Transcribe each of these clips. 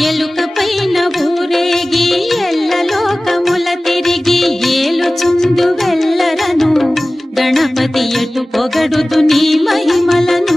ఎలుక పైన ఊరేగి ఎల్ల లోకముల తిరిగి ఏలు చుందు వెళ్ళరను గణపతి ఎటు పొగడుదు నీ మహిమలను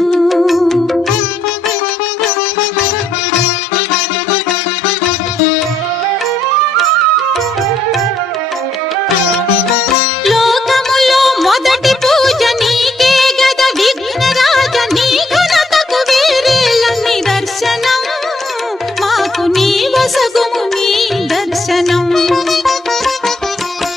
సొగము నీ దర్శనం.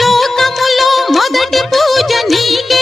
లోకములో మొదటి పూజ నీకే